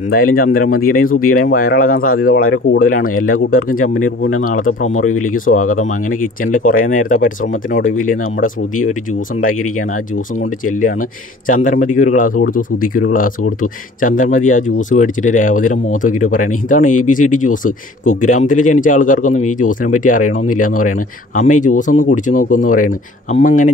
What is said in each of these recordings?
എന്തായാലും ചന്ദ്രമതിയുടെയും സുധിയുടെയും വയറിളകാൻ സാധ്യത വളരെ കൂടുതലാണ്. എല്ലാ കൂട്ടുകാർക്കും ചെമ്മനീർ പൂവിന്റെ നാളത്തെ പ്രൊമോ റിവ്യൂലേക്ക് സ്വാഗതം. അങ്ങനെ കിച്ചണിൽ കുറേ നേരത്തെ പരിശ്രമത്തിനൊടുവിൽ നമ്മുടെ ശ്രുതി ഒരു ജ്യൂസ് ഉണ്ടാക്കിയിരിക്കുകയാണ്. ആ ജ്യൂസും കൊണ്ട് ചെല്ലുകയാണ്. ചന്ദ്രമതിക്ക് ഒരു ഗ്ലാസ് കൊടുത്തു സുധിക്ക് ഒരു ഗ്ലാസ് കൊടുത്തു. ചന്ദ്രമതി ആ ജ്യൂസ് മേടിച്ചിട്ട് രേവതിയുടെ മുഖത്ത് നോക്കിയിട്ട് പറയണേ ഇതാണ് A B C D juice കുഗ്രാമത്തിൽ ജനിച്ച ആൾക്കാർക്കൊന്നും ഈ ജ്യൂസിനെ പറ്റി അറിയണമെന്നില്ല എന്ന് പറയുന്നത് അമ്മ ഈ ജ്യൂസ് ഒന്ന് കുടിച്ചു നോക്കുമെന്ന് പറയുന്നത് അമ്മ അങ്ങനെ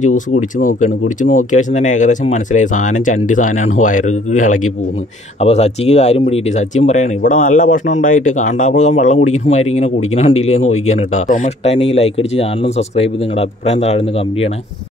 ജ്യൂസ് കുടിച്ചു നോക്കുകയാണ് കുടിച്ചു നോക്കിയ ശേഷം തന്നെ ഏകദേശം മനസ്സിലായി സാധനം ചണ്ടി സാധനമാണ് വയറ് ഇളകി പോകുന്നത്. അപ്പോൾ സച്ചിക്ക് കാര്യം പിടിയിട്ട് സച്ചിൻ പറയാണ് ഇവിടെ നല്ല ഭക്ഷണം ഉണ്ടായിട്ട് കാണ്ടാമൃഗം വെള്ളം കുടിക്കുന്ന മാതിരി ഇങ്ങനെ കുടിക്കണ കണ്ടില്ലേ? എന്ന് ചോദിക്കാൻ കേട്ടോ. പ്രൊമോ ഇഷ്ടമായിരുന്നെങ്കിൽ ലൈക്ക് അടിച്ച് ചാനലും സബ്സ്ക്രൈബ് ചെയ്ത് നിങ്ങളുടെ അഭിപ്രായം താഴ്ന്ന് കമന്റ് ചെയ്യണേ.